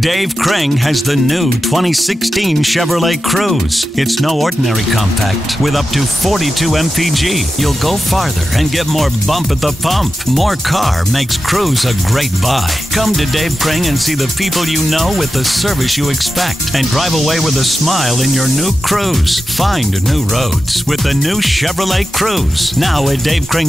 Dave Kring has the new 2016 Chevrolet Cruze. It's no ordinary compact with up to 42 mpg. You'll go farther and get more bump at the pump. More car makes Cruze a great buy. Come to Dave Kring and see the people you know with the service you expect and drive away with a smile in your new Cruze. Find new roads with the new Chevrolet Cruze. Now at Dave Kring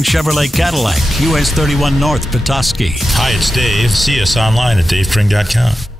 Chevrolet Cadillac, US 31 North, Petoskey. Hi, it's Dave. See us online at davekring.com.